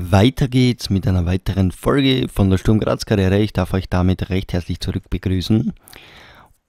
Weiter geht's mit einer weiteren Folge von der Sturm Graz Karriere. Ich darf euch damit recht herzlich zurück begrüßen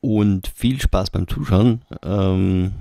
und viel Spaß beim Zuschauen. Ähm,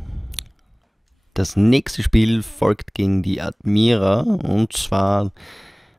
das nächste Spiel folgt gegen die Admira und zwar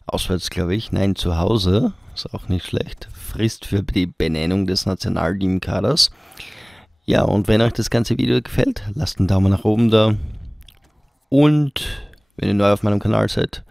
auswärts, glaube ich. Nein, zu Hause. Ist auch nicht schlecht. Frist für die Benennung des Nationalteamkaders. Ja, und wenn euch das ganze Video gefällt, lasst einen Daumen nach oben da. Und wenn ihr neu auf meinem Kanal seid,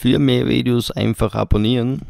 für mehr Videos einfach abonnieren.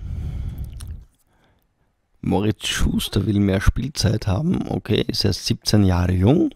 Moritz Schuster will mehr Spielzeit haben. Okay, ist erst 17 Jahre jung.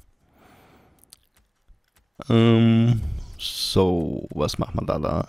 Ähm, so, was machen wir da da?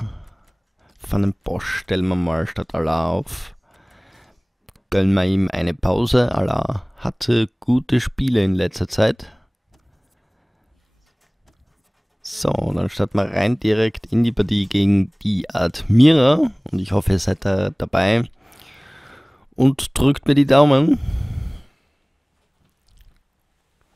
Van den Bosch stellen wir mal statt Allah auf. Gönnen wir ihm eine Pause. Allah hatte gute Spiele in letzter Zeit. So, dann starten wir rein direkt in die Partie gegen die Admira. Und ich hoffe, ihr seid da dabei. Und drückt mir die Daumen.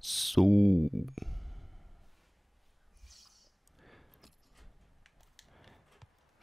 So.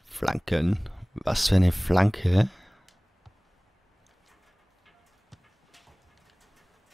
Flanken. Was für eine Flanke.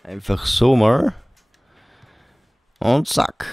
Einfach so mal. Und zack.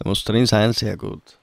Der muss drin sein, sehr gut.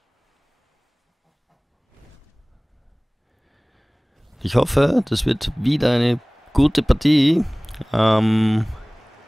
Ich hoffe, das wird wieder eine gute Partie. Ähm,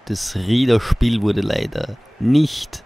das Riederspiel wurde leider nicht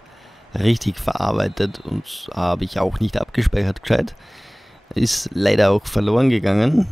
richtig verarbeitet und habe ich auch nicht abgespeichert gescheit. Ist leider auch verloren gegangen.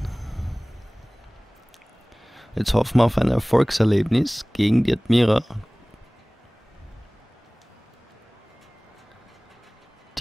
Jetzt hoffen wir auf ein Erfolgserlebnis gegen die Admira.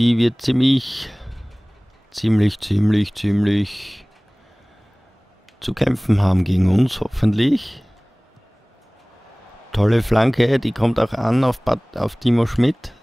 Die wird ziemlich, ziemlich, ziemlich, ziemlich zu kämpfen haben gegen uns, hoffentlich. Tolle Flanke, die kommt auch an auf, auf Timo Schmidt.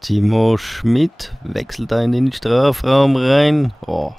Timo Schmidt wechselt da in den Strafraum rein. Oh.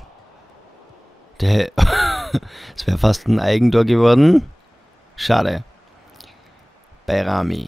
Es wäre fast ein Eigentor geworden. Schade. Bei Rami.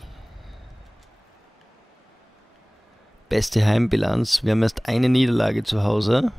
Beste Heimbilanz. Wir haben erst eine Niederlage zu Hause.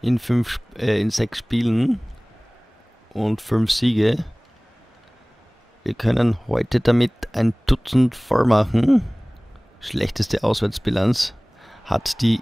In, fünf, äh, in sechs Spielen. Und fünf Siege. Wir können heute damit ein Dutzend voll machen. Schlechteste Auswärtsbilanz hat die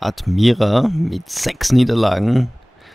Admira mit sechs Niederlagen.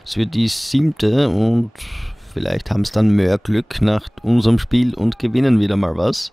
Es wird die siebte und vielleicht haben es dann mehr Glück nach unserem Spiel und gewinnen wieder mal was.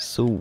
So.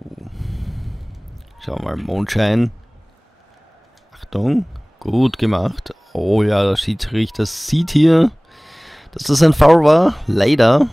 Schauen wir mal, Mondschein. Achtung, gut gemacht. Oh ja, der Schiedsrichter sieht hier, dass das ein Foul war. Leider.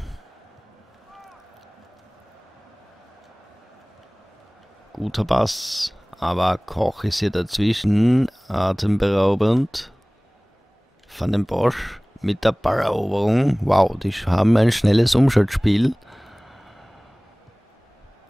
Guter Pass, aber Koch ist hier dazwischen. Atemberaubend. Van den Bosch mit der Balleroberung. Wow, die haben ein schnelles Umschaltspiel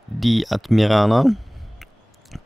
die Admiraner.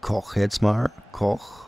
Koch jetzt mal. Koch.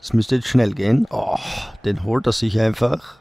Es müsste jetzt schnell gehen. Oh, den holt er sich einfach.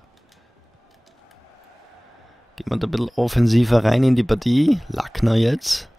Gehen wir da ein bisschen offensiver rein in die Partie. Lackner jetzt.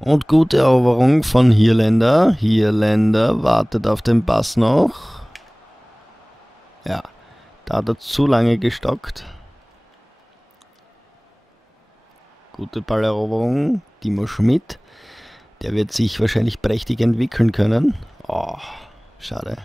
Und gute Eroberung von Hierländer. Hierländer wartet auf den Pass noch. Ja, da hat er zu lange gestockt. Gute Balleroberung. Timo Schmidt. Der wird sich wahrscheinlich prächtig entwickeln können. Oh, schade.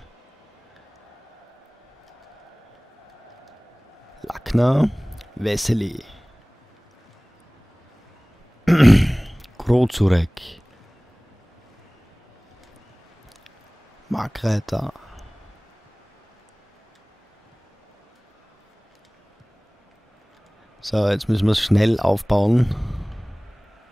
Lackner. Wessely. Krozurek. Markreiter. So, jetzt müssen wir es schnell aufbauen.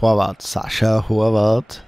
Horvath, Sascha Horvath.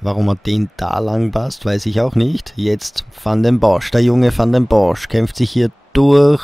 Warum er den da lang passt, weiß ich auch nicht. Jetzt Van den Bosch, der junge Van den Bosch, kämpft sich hier durch.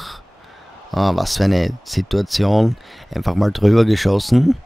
Ah, was für eine Situation. Einfach mal drüber geschossen.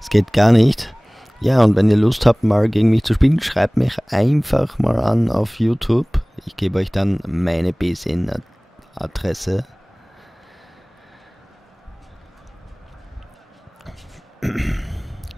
Es geht gar nicht. Ja, und wenn ihr Lust habt, mal gegen mich zu spielen, schreibt mich einfach mal an auf YouTube. Ich gebe euch dann meine BSN-Adresse.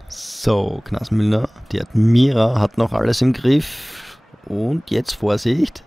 So, Knasmüllner, die Admira hat noch alles im Griff. Und jetzt Vorsicht.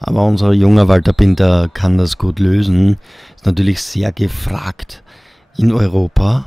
Aber unser junger Walter Binder kann das gut lösen. Ist natürlich sehr gefragt in Europa.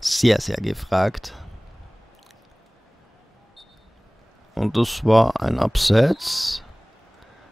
Sehr, sehr gefragt. Und das war ein Abseits.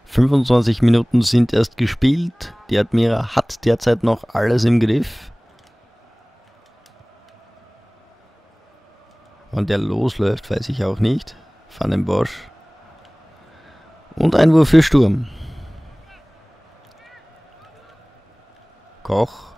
25 Minuten sind erst gespielt. Die Admira hat derzeit noch alles im Griff. Wann der losläuft, weiß ich auch nicht. Van den Bosch. Und Einwurf für Sturm. Koch.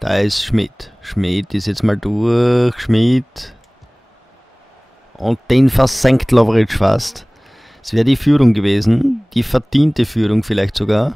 Da ist Schmidt. Schmidt ist jetzt mal durch. Schmidt. Und den versenkt Lovric fast. Es wäre die Führung gewesen. Die verdiente Führung vielleicht sogar.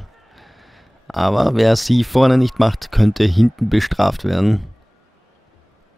Aber wer sie vorne nicht macht, könnte hinten bestraft werden.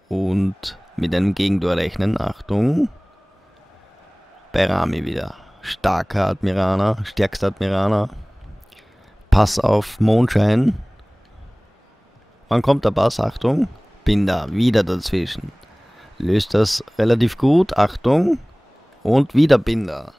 Und mit einem Gegentor rechnen. Achtung. Bei Rami wieder. Starker Admiraner, stärkster Admiraner. Pass auf Mondschein. Wann kommt der Pass? Achtung. Binder, wieder dazwischen. Löst das relativ gut. Achtung. Und wieder Binder.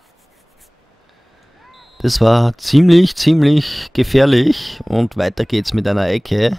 Das war ziemlich, ziemlich gefährlich. Und weiter geht's mit einer Ecke.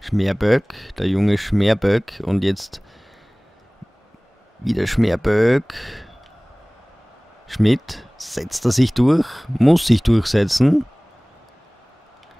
Schmerböck, der junge Schmerböck und jetzt wieder Schmerböck. Schmidt, setzt er sich durch, muss sich durchsetzen.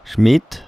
Schmidt,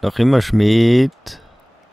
noch immer Schmidt.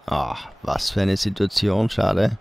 Ah, was für eine Situation, schade.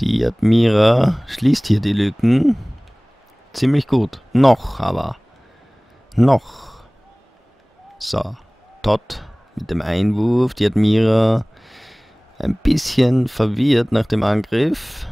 Die Admira schließt hier die Lücken. Ziemlich gut. Noch aber. Noch. So. Todd mit dem Einwurf. Die Admira ein bisschen verwirrt nach dem Angriff.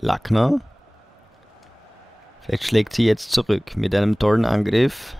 Lackner. Vielleicht schlägt sie jetzt zurück mit einem tollen Angriff.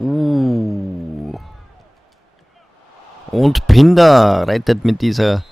Uh. Und Pinder rettet mit dieser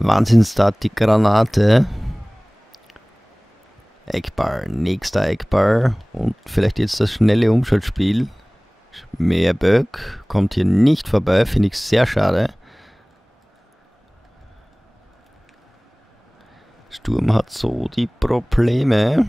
Wahnsinnsstart die Granate. Eckball, nächster Eckball und vielleicht jetzt das schnelle Umschaltspiel. Meerböck kommt hier nicht vorbei, finde ich sehr schade. Sturm hat so die Probleme.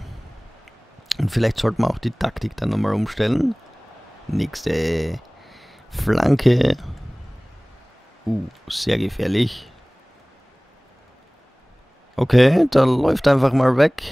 Und vielleicht sollte man auch die Taktik dann nochmal umstellen. Nächste Flanke. Uh, sehr gefährlich. Okay, da läuft einfach mal weg.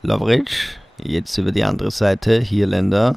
Lovric. Jetzt über die andere Seite. Hierländer.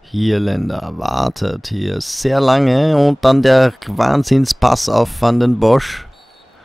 Hierländer wartet hier sehr lange und dann der Wahnsinnspass auf Van den Bosch.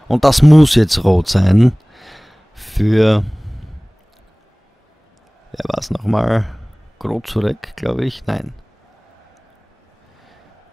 Und das muss jetzt rot sein. Für. Wer war es nochmal? Grozurek, glaube ich. Nein.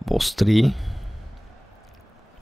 Vostri.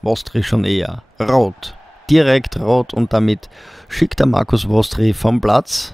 Vostri schon eher. Rot direkt rot und damit schickt der Markus Vostri vom Platz.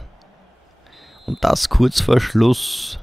Und das kurz vor Schluss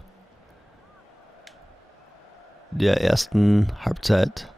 der ersten Halbzeit.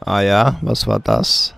Ah ja, was war das?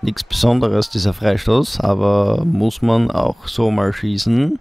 Nichts Besonderes, dieser Freistoß, aber muss man auch so mal schießen.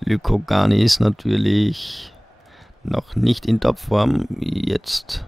Lykogani ist natürlich noch nicht in Topform. Jetzt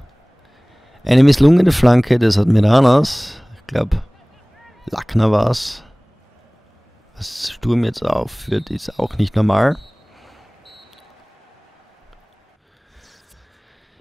eine misslungene Flanke des Admiraners. Ich glaube, Lackner war es. Was Sturm jetzt aufführt, ist auch nicht normal.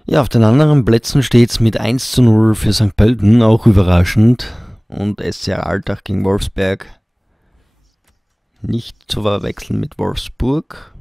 Ja, auf den anderen Plätzen steht es mit 1 zu 0 für St. Pölten, auch überraschend. Und SCR Altach gegen Wolfsberg nicht zu verwechseln mit Wolfsburg.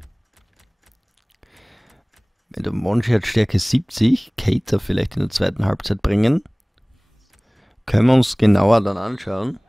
Wenn der Stärke 70, Cater vielleicht in der zweiten Halbzeit bringen. Können wir uns genauer dann anschauen.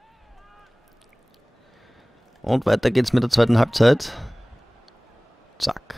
Und weiter geht's mit der zweiten Halbzeit. Zack.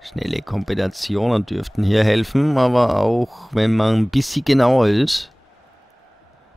Schnelle Kombinationen dürften hier helfen, aber auch wenn man ein bisschen genauer ist,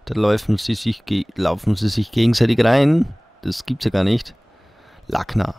da laufen sie sich, laufen sie sich gegenseitig rein. Das gibt's ja gar nicht. Lackner.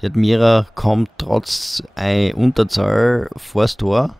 Die Admira kommt trotz einer Unterzahl vors Tor.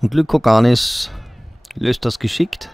Und Lykoganis löst das geschickt.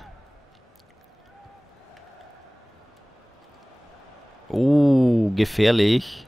Oh, gefährlich.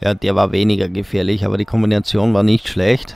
Ja, der war weniger gefährlich, aber die Kombination war nicht schlecht.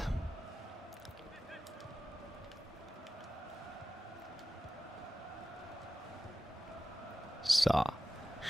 So,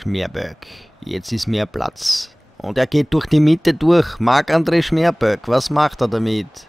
Schmerböck. Jetzt ist mehr Platz. Und er geht durch die Mitte durch. Marc-André Schmerböck, was macht er damit?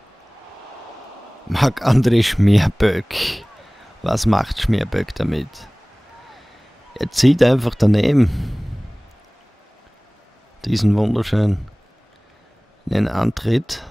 Marc-André Schmerböck. Was macht Schmerböck damit? Er zieht einfach daneben. Diesen wunderschönen Antritt.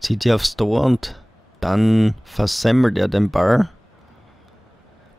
Zieht hier aufs Tor und dann versemmelt er den Ball.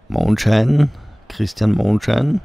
Mondschein. Christian Mondschein.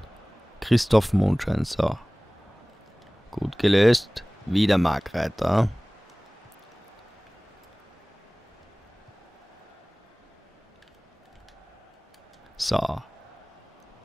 Christoph Mondschein. So. Gut gelöst. Wieder Markreiter. So.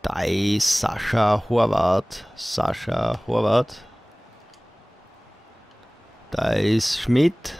Da ist Sascha Horvath. Sascha Horvath. Da ist Schmidt.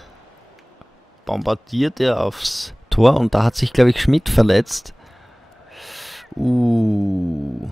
Bombardiert er aufs Tor und da hat sich, glaube ich, Schmidt verletzt. Uh.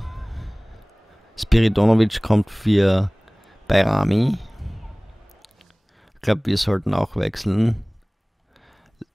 Spiridonovic kommt für Bayrami. Ich glaube, wir sollten auch wechseln.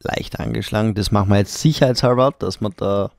Leicht angeschlagen. Das machen wir jetzt sicherheitshalber, dass wir da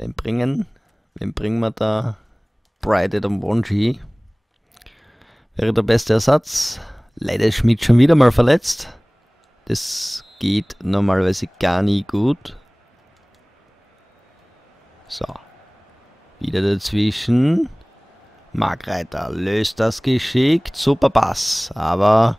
Wen bringen? Wen bringen wir da? Brighted und Wonji. Wäre der beste Ersatz. Leider ist Schmidt schon wieder mal verletzt. Das geht normalerweise gar nie gut. So. Wieder dazwischen. Markreiter löst das geschickt. Super Pass. Aber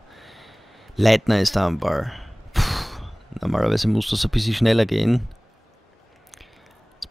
Leitner ist da am Ball. Puh. Normalerweise muss das ein bisschen schneller gehen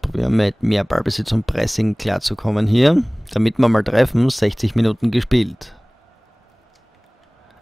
probieren mit mehr Ballbesitz und Pressing klarzukommen hier. Damit wir mal treffen, 60 Minuten gespielt.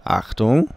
Achtung.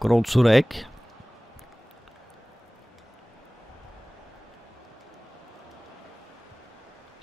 Grozurek.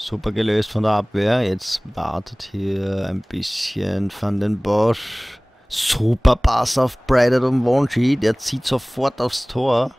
Super gelöst von der Abwehr. Jetzt wartet hier ein bisschen Van den Bosch. Super Pass auf und Wonji. Der zieht sofort aufs Tor.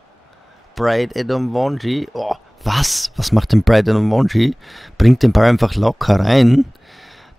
Bright Wonji. Oh, was? Was macht denn Bright Wonji? Bringt den Ball einfach locker rein.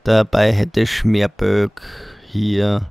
Dabei hätte Schmerböck hier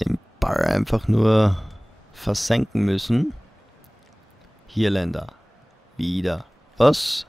den Ball einfach nur versenken müssen. Hier Länder. Wieder. Was?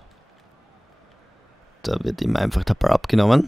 Da wird ihm einfach der Ball abgenommen.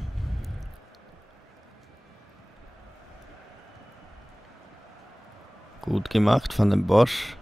Gut gemacht von dem Bosch.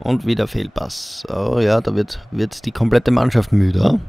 Und wieder Fehlpass. Oh ja, da wird, wird die komplette Mannschaft müde.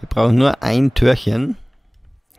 Wir brauchen nur ein Törchen.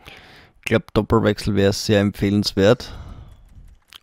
Ich glaube, Doppelwechsel wäre sehr empfehlenswert.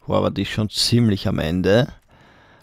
Horvath ist schon ziemlich am Ende.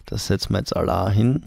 Das setzen wir jetzt Allah hin.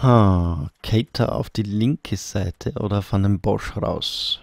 Ha, Cater auf die linke Seite oder von dem Bosch raus.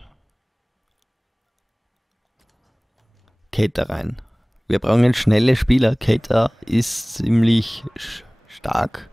Cater rein. Wir brauchen schnelle Spieler. Keita ist ziemlich stark.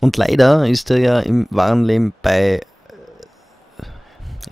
Und leider ist er ja im wahren Leben bei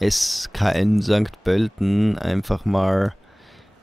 äh, SKN St. Pölten einfach mal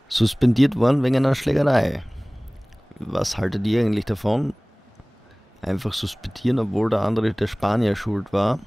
suspendiert worden wegen einer Schlägerei. Was haltet ihr eigentlich davon? Einfach suspendieren, obwohl der andere der Spanier schuld war.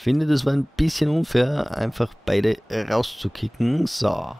finde, das war ein bisschen unfair, einfach beide rauszukicken. So,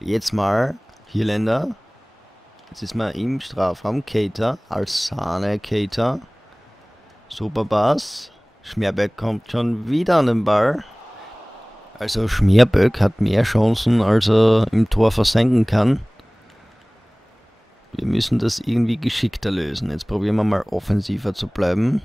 jetzt mal hier Länder. Jetzt ist man im Strafraum. Cater, Alsane Cater. Super Bass. Schmerböck kommt schon wieder an den Ball. Also Schmerböck hat mehr Chancen, als er im Tor versenken kann. Wir müssen das irgendwie geschickter lösen. Jetzt probieren wir mal offensiver zu bleiben.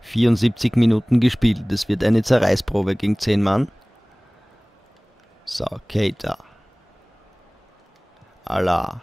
74 Minuten gespielt. Das wird eine Zerreißprobe gegen 10 Mann. So, Keita. Allah.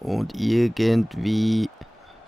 Und irgendwie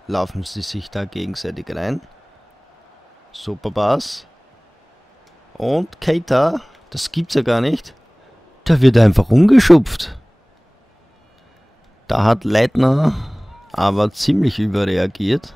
laufen sie sich da gegenseitig rein. Super Bass. Und Keita, das gibt's ja gar nicht. Da wird einfach umgeschupft. Da hat Leitner aber ziemlich überreagiert.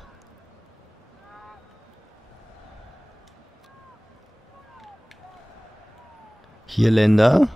Hier Länder.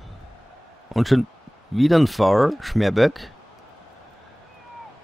Und schon wieder ein Foul. Schmerböck.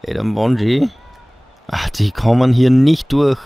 Adam Wonji. Ach, die kommen hier nicht durch.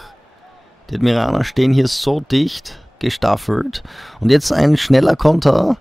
Die Admiraner stehen hier so dicht gestaffelt. Und jetzt ein schneller Konter.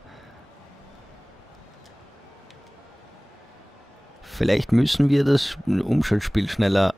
Vielleicht müssen wir das Umschaltspiel schneller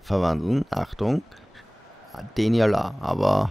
verwandeln. Achtung. Deniala. Aber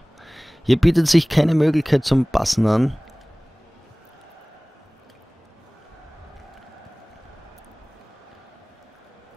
hier bietet sich keine Möglichkeit zum Passen an.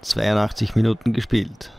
Zweiundachtzig Minuten gespielt.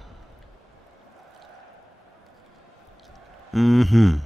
Mhm.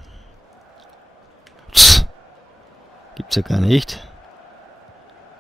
Psst. Gibt's ja gar nicht.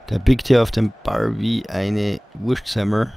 Der biegt hier auf den Ball wie eine Wurstsemmel.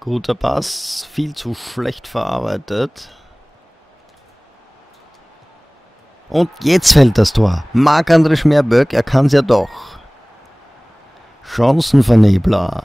Guter Pass, viel zu schlecht verarbeitet. Und jetzt fällt das Tor. Marc-André Schmerböck, er kann es ja doch. Chancenvernebler.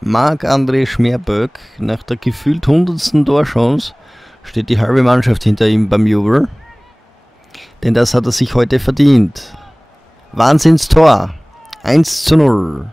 Marc-André Schmerböck, nach der gefühlt hundertsten Torchance, steht die halbe Mannschaft hinter ihm beim Jubel. Denn das hat er sich heute verdient. Wahnsinnstor. 1 zu 0.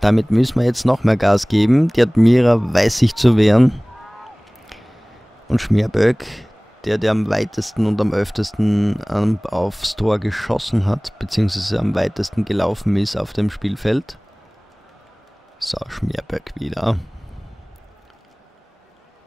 Damit müssen wir jetzt noch mehr Gas geben. Die Admira weiß sich zu wehren. Und Schmerböck, der, der am weitesten und am öftesten aufs Tor geschossen hat, beziehungsweise am weitesten gelaufen ist auf dem Spielfeld. So, Schmerböck wieder.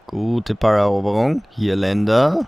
Gute Balleroberung. Hier Länder.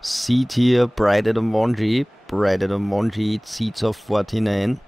Sieht hier Brighted und Wonji. Brighted und Monji zieht sofort hinein.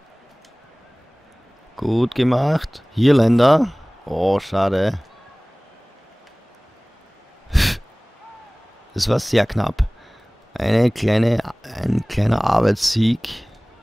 Gut gemacht. Hier Länder. Oh, schade. Es war sehr knapp. Eine kleine, ein kleiner Arbeitssieg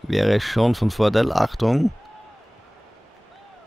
wäre schon von Vorteil. Achtung.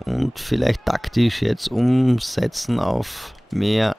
Und vielleicht taktisch jetzt umsetzen auf mehr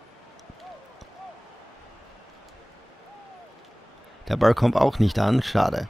Der Ball kommt auch nicht an. Schade.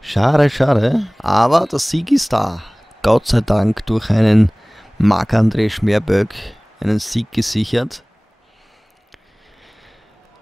Schade, schade. Aber der Sieg ist da. Gott sei Dank durch einen Marc-André Schmerböck einen Sieg gesichert.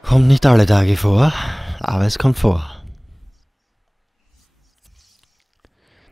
Kommt nicht alle Tage vor, aber es kommt vor.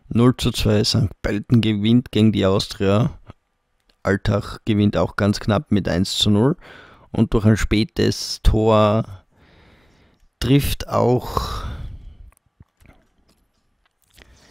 0 zu 2, St. Pölten gewinnt gegen die Austria. Alltag gewinnt auch ganz knapp mit 1 zu 0. Und durch ein spätes Tor trifft auch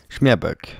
Schmerböck.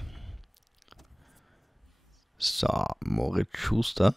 So, Moritz Schuster.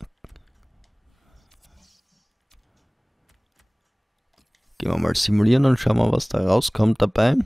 Gehen wir mal simulieren und schauen wir, was da rauskommt dabei.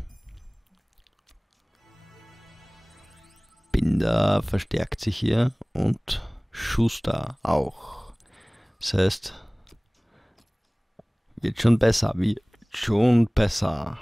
Binder verstärkt sich hier und Schuster auch. Das heißt, wird schon besser. Wie schon besser.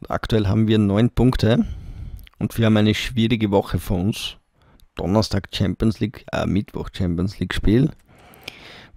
Und aktuell haben wir neun Punkte und wir haben eine schwierige Woche vor uns. Donnerstag Champions League, äh, Mittwoch Champions League Spiel.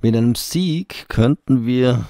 Mit einem Sieg könnten wir,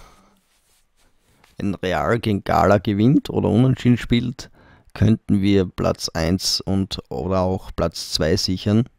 wenn Real gegen Gala gewinnt oder unentschieden spielt, könnten wir Platz 1 und oder auch Platz 2 sichern.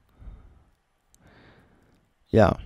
Ja,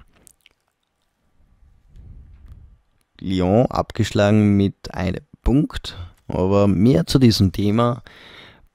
Lyon abgeschlagen mit einem Punkt. Aber mehr zu diesem Thema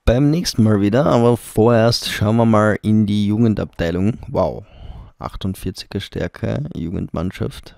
beim nächsten Mal wieder. Aber vorerst schauen wir mal in die Jugendabteilung. Wow, 48er Stärke, Jugendmannschaft.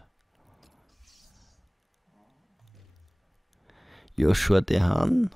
Joshua Dehan,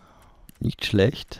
nicht schlecht.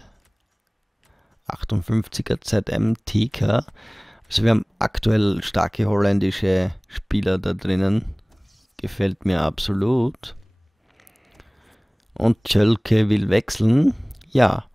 58er ZM TK. Also wir haben aktuell starke holländische Spieler da drinnen. Gefällt mir absolut. Und Tschölke will wechseln. Ja,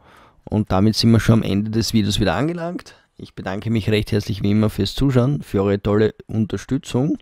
und damit sind wir schon am Ende des Videos wieder angelangt. Ich bedanke mich recht herzlich wie immer fürs Zuschauen, für eure tolle Unterstützung.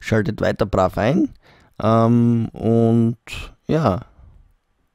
Schaltet weiter brav ein. Ähm, und ja,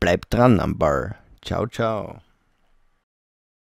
bleibt dran am Ball. Ciao, ciao.